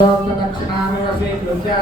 दक्षिणामेव स्वीकृत्य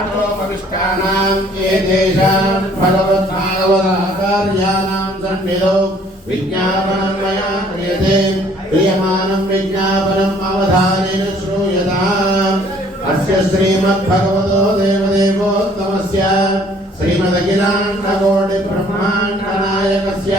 अत्रोपविष्टानाम् एतेषां भगवद्भागवताचार्याणां सन्निधौ विज्ञापनं मया क्रियते क्रियमाणं विज्ञापनम् अवधानेन श्रूयताम् अस्य श्रीमद्भगवतो देवदेवोत्तमस्य श्रीमदखिलाण्डकोटिब्रह्माण्डनायकस्य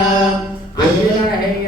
अहिरहैय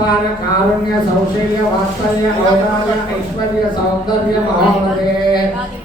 వ్యాపార కారుణ్య సౌశల్య వాత్సల్య అవతార ఐశ్వర్య సౌందర్య మహోదయే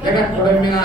జగత్పురమిన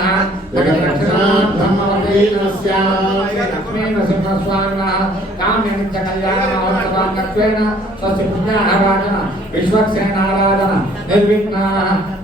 జగదక్షిణా బ్రహ్మవతి లక్ష్మీ నృసింహస్వామిన కామ్యనిత్య కళ్యాణ స్వస్తి పుణ్యారాధన విశ్వక్సేనారాధన నిర్విఘ్న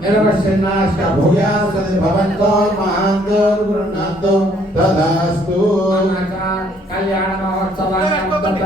నిరవశ్యన్నాశ్చ. భూయాస భవంతో మహాంతో గృహంతో తదాస్తు కళ్యాణ మహోత్సవార్థం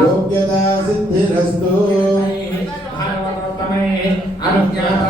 యోగ్యత సిద్ధిరస్తు అనుజ్ఞాత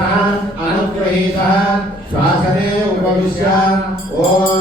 శ్వాసనే ఉపవిశ్య ఓం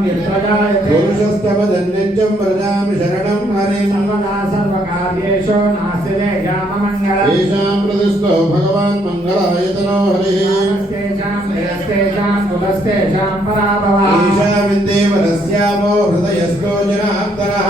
पुरुषस्तव धन्यञ्चं व्रजामि शरणं हरिं सर्वदा सर्वकार्येषु नास्ति याममङ्गलम् येषां प्रतिस्थो भगवान् मङ्गलायतनो हरिः तेषां प्रियस्तेषां कुलस्तेषां पराभवः ईशाविन्देव रस्यामो हृदयस्थो जनान्तरः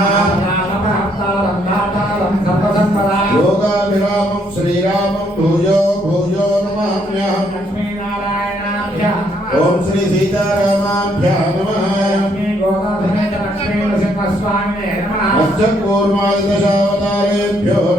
च कूर्मादिदशावतारेभ्यो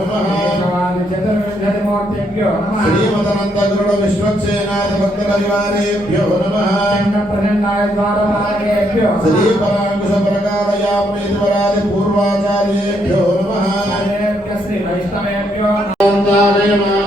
नमः अश्चकूर्मादिदशावतारेभ्यो नमः चतुर्विंशतिमूर्तिभ्यो नमः श्रीमदनन्दगरुडविश्वक्सेनादिभक्तपरिवारेभ्यो नमः चण्डप्रचण्डाय द्वारपालकेभ्यो नमः श्रीपराङ्कुशप्रकालयापनेतिवरादिपूर्वाचार्येभ्यो नमः हरेभ्यः श्रीवैष्णवेभ्यो नमः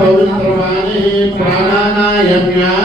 पवित्रवाणी प्राणानायम्याम्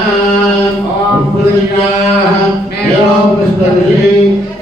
पृथिव्याः देवपृष्ठऋषि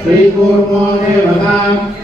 श्रीकूर्मो देवता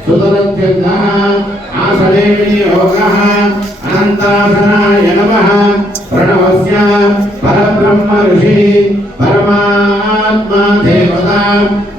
सुतरत्यर्थः आसने विनियोगः अनन्तासनाय नमः। प्रणवस्य परब्रह्म ऋषि परमात्मा देवता।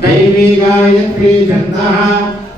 दैवी गायत्री छन्दः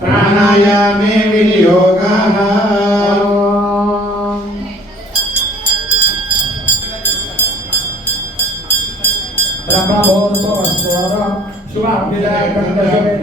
प्राणायामे विनियोगः।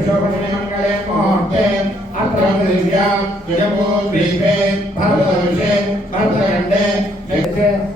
शोभने मुहूर्ते अत्र दिव्यां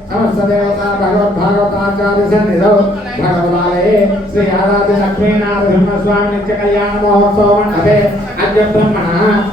సమస్త దేవత భగవద్భాగవతాచార్య సన్నిధౌ భగవదాలయే శ్రీ ఆరాధ్య లక్ష్మీనాథ బ్రహ్మస్వామి నిత్య కళ్యాణ మహోత్సవ మండపే అద్య బ్రహ్మణ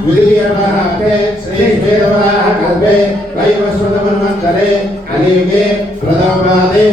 విజయవరాతే శ్రీ వేదవరాహ కల్పే వైవస్వత మన్వంతరే అలీకే ప్రథమపాదే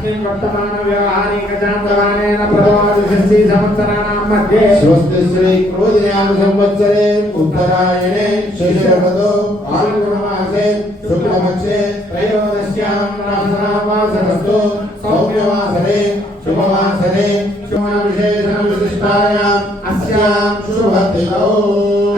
अस्मिन् वर्तमान व्यवहारिक चान्द्रवानेन प्रथमादिषष्टि संवत्सराणां मध्ये स्वस्ति श्री क्रोधिन्याम संवत्सरे उत्तरायणे शिशिरपदो आल्गुणमासे शुक्लपक्षे त्रयोदश्यां वासनावासरस्तु सौम्यवासरे शुभवासरे शुभविशेषणं विशिष्टायाम् अस्यां शुभतिथौ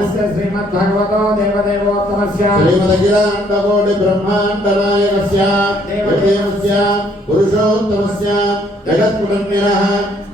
अस्य श्रीमद्भगवतो देवदेवोत्तमस्य श्रीमदखिलाण्डकोटि ब्रह्माण्डनायकस्य देवदेवस्य పురుషోత్తమస్య జగత్పురన్యర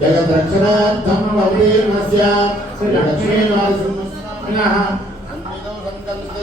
జగద్రక్షణార్థం అవతీర్ణస్య శ్రీలక్ష్మీనరసింహ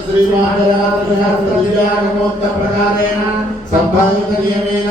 శ్రీమహారాజోత్తప్రకారేణ సంభావితనియమేన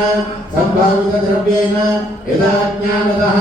సంభావితద్రవ్యేణ యదా జ్ఞానదः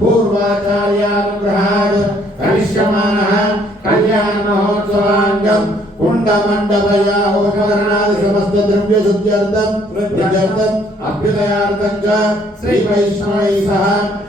పూర్వాచార్యానుగ్రహాत् కరిష్యమానः కళ్యాణమహోత్సవ पुण्य मण्डमण्डपया उपकरणादि समस्तद्रव्यशुद्ध्यर्थं वृद्ध्यर्थम् अभ्युदयार्थं च श्रीवैष्णवैः सह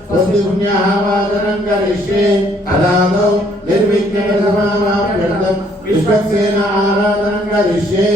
स्वस्ति पुण्याः वाचनं करिष्ये अदादौ निर्विघ्नसमाप्यर्थं विश्वक्सेन आराधनं करिष्ये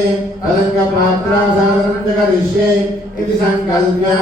पदङ्गपात्रासाधनं च करिष्ये इति सङ्कल्प्य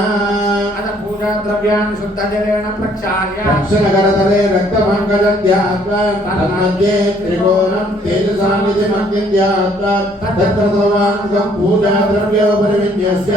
మూషద్రవ్యాన్ని శుద్ధజలేన ప్రక్షాళయ దక్షిణకరతలే రక్తభంగజ్యాత్వా తన్మధ్యే త్రికోణం తేజసామితి మగ్నిజ్యాత్వా తత్రతవాంగం పూజాద్రవ్యోపరి విన్యస్య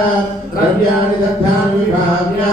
ద్రవ్యాణి దగ్ధాన్ని విభావ్య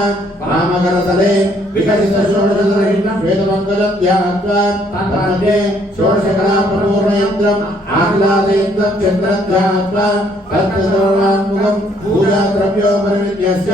వామకరతలే వికసిత షోడశదరహితం శ్వేతమంగజ్యాత్వా తన్మధ్యే షోడశకళాపూర్ణయంత్రం ఆహ్లాదయంత్రం చంద్రధ్యాత్వా తత్రతవాంగం పూజాద్రవ్యోపరి విన్యస్య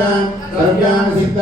ద్రవ్యాణి సిద్ధ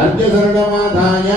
అర్ఘ్యసరణమాధాయ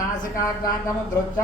నాసికాగ్రాంతముద్రుచ్చ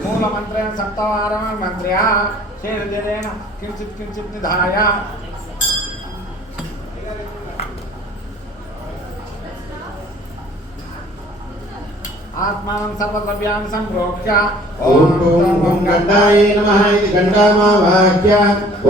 మూలమంత్రేణ సప్తవారం మంత్ర్యా శేషదేన కించిత్ కించిత్ నిధాయ आत्मानं सर्वद्रव्याणि सम्प्रोक्ष्य ॐ ॐ गण्डाय नमः इति गण्डामावाक्य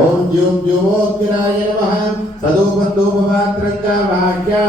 ॐ जुं जुवोत्तिराय नमः सदूपन्दूपपात्रं च वाक्य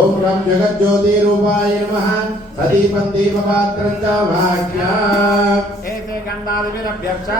ॐ रं जगज्योतिरूपाय नमः सदीपं दीपपात्रं च वाक्य एते गन्धादिभिरभ्यर्च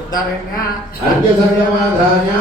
उद्धरिण्या अर्घ्यसर्गमाधाय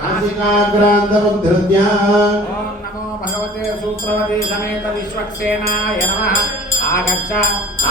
नासिकाग्रान्तमुद्धृत्य ॐ नमो भगवते सूत्रवती समेत विश्वक्सेनाय नमः ఆగచ్చ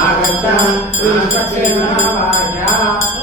ఆగచ్చ. విశ్వక్షేమనావాహ్యా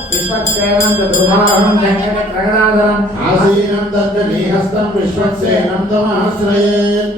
విశ్వక్షేమం చతుర్భాగం జంగమ త్రగణాధరం ఆసీనం దత్త నీహస్తం విశ్వక్షేమం తమాశ్రయేత్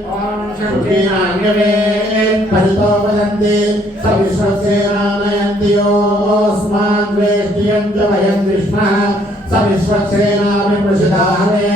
శుభీనాంగవేత్ పరితోపయంతి స విశ్వక్షేమానయంతి యోస్మాన్ ద్వేష్టియం చ सविश्वक्सेनाभिप्रसिदाने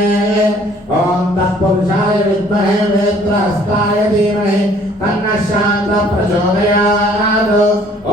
ॐ तत्पुरुषाय विद्महे वेत्रहस्ताय धीमहि तन्न शान्त प्रचोदयात्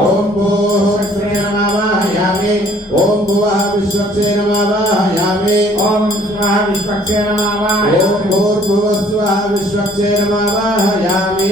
ॐ भूर्ष्णे नमावाहयामि ॐ भुवः विश्वक्षे नमावाहयामि ॐ स्वः विश्वक्षे नमावाहयामि ॐ भूर्भुवः विश्वक्षे नमावाहयामि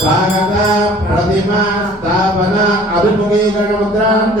स्वागता प्रतिमा स्थापना अभिमुखीकरणमुद्रां च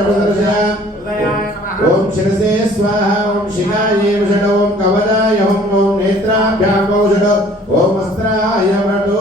ఓం శిరసే స్వాహ ఓం శిఖాయే విషడ ఓం కవదాయ ఓం ఓం నేత్రాభ్యాం కౌషడ ఓం అస్త్రాయ వటో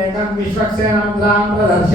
ఏకం విశ్వక్సేనం తాం ప్రదర్శ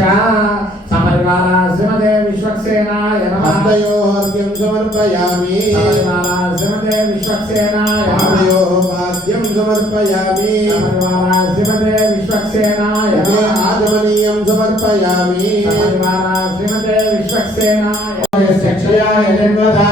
సమర్వారాశ్రమదే విశ్వక్సేనాయ నమః. హస్తయోహర్ఘ్యం సమర్పయామి. సమర్వారాశ్రమదే విశ్వక్సేనాయ హస్తయోహం समरिवारा श्रीमते विश्वक्सेनाय नमः पादयोः पाद्यं समर्पयामि समरिवारा श्रीमते विश्वक्सेनाय मुखे नमः आचमनीयं समर्पयामि समरिवारा श्रीमते विश्वक्सेनाय शिक्षयाय निर्मदा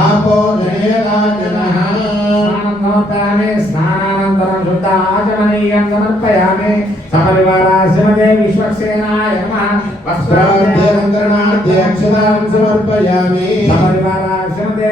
आपो जनयदाजनः स्नानं नोत्तामि स्नानानन्तरं शुद्ध आचमनीयं समर्पयामि समरिवारा श्रीमते विश्वक्सेनाय नमः वस्त्राध्यलङ्करणाध्यक्षतां समर्पयामि समरिवारा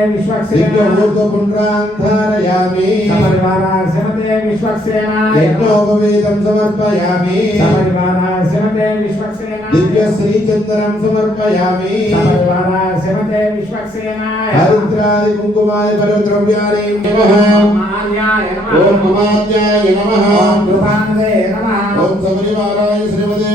श्रीमते विश्वक्सेनाय दिव्यमूर्तपुण्ड्रान् धारयामि समरिवारा श्रीमते विश्वक्सेनाय नमः यज्ञोपवेदं समर्पयामि समरिवारा श्रीमते विश्वक्सेनाय दिव्यश्रीचन्दनं समर्पयामि समरिवारा श्रीमते विश्वक्सेनाय हरिद्रादिकुङ्कुमाय परद्रव्याणि नमः माल्याय नमः ॐ ममाद्याय नमः ॐ कृपानदे नमः ॐ सबरिवाराय श्रीमते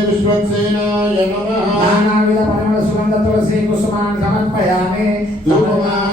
विश्वक्सेनाय नमः नानाविध परिमळ सुगन्ध तुलसी कुसुमान् समर्पयामि धूपमाग्रामयामि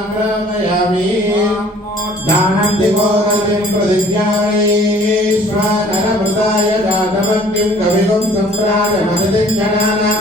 ध्यानं दिवोगतिं प्रतिज्ञायेश्वरमृताय जातमग्निं कविगुं सम्प्राजमतिं जनानां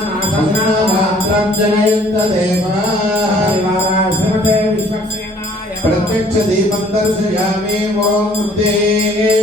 जनयन्तदेवा परिवारा श्रीमते विश्वक्सेनाय नमः प्रत्यक्ष दीपं दर्शयामि ॐ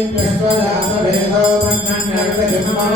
देवेश्वरासभेदो मन्नगतिमम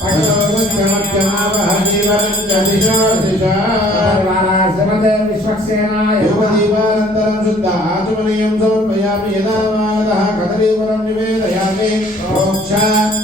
पशोगुत्रमत्यमावह जीवनं च दिशो दिशा परिवारा श्रीमते विश्वक्सेनाय नमः యోగదీపానంతరం శుద్ధ ఆచమనీయం సమర్పయామి యదా మాగతః కదలీవరం నివేదయామి మోక్ష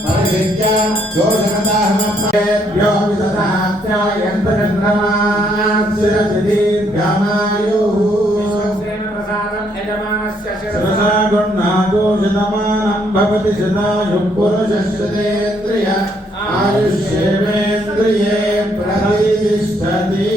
పరిహిత్య దోషగతాహమభ్యేభ్యో విదధాత్యాయంత చంద్రమాస్య దీర్ఘమాయుః गुण्णाघोषतमानं भवति शतायुः पुरुषश्रुतेन्द्रिय आयुष्येवेन्द्रिये प्रतिष्ठति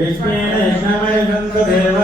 यस्मेन यज्ञमयजन्तदेवाः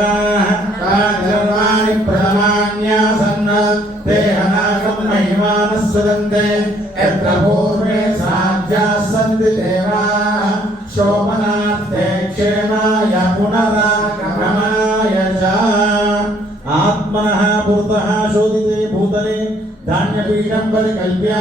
నాగపీఠం వది కల్ప్య.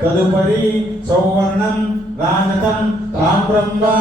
తదుపరి సౌవర్ణం రాజతం తామ్రం వా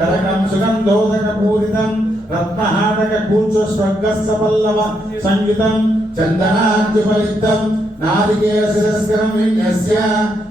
కరకం సుగంధోదక పూరితం రత్నహాటక కూర్చు స్వర్గస్స పల్లవ సంయుతం చందనాద్యుపలిప్తం నారికేల శిరస్కరం విన్యస్య.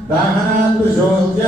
దాహనాద్రు శోధ్య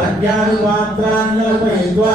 అర్ఘ్యాని పాత్రాన్ని కల్పయిత్వా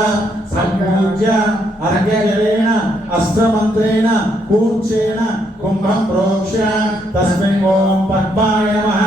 అర్ఘ్యజలేన అస్త్రమంత్రేణ కూర్చేణ कुम्भं प्रोक्ष्य तस्मिन् ॐ पद्माय नमः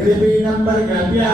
इति पीठं परिकल्प्य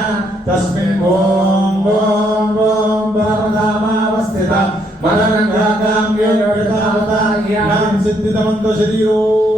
तस्मिन् ॐ ॐ ॐ परमधामावस्थित मनरङ्गाकाम्य योग्यतावता सिद्धितमन्तो शरीरो नमो